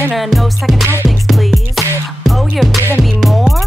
dinner, no second helpings, please. Oh, you're giving me more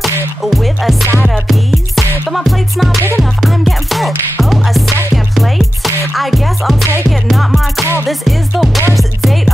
with a side of peas, but my plate's not big enough. I'm getting full. Oh, a second plate. I guess I'll take it. Not my call. This is the worst date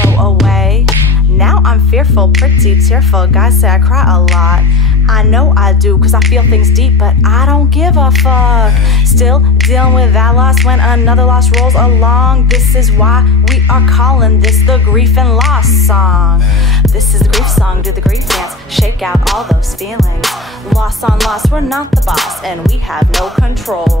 Now fearful, pretty tearful. Guys say I cry a lot. I know I do, cause I feel things deep, but I don't give a fuck. Still dealing with that loss when another loss rolls along. This is why we are calling this the grief and loss song. This is the grief song, do the grief dance, shake out all those feelings. Loss on loss, we're not the boss, and we have no control.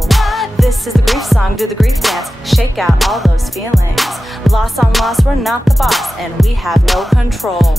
This is the grief song, do the grief dance, shake out all those feelings. Loss on loss, we're not the boss, and we have no control.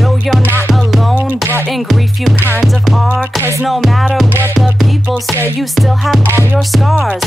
No, you're not alone, but in grief you kind of are. Cause no matter what the people say, you still have all your scars.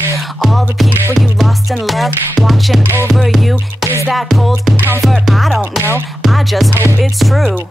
All the people you lost and loved, watching over you. Is that cold comfort? I don't know. I just hope it's true.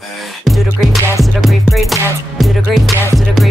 Do the grief dance, do the grief, grief dance. Do the grief dance, do the grief,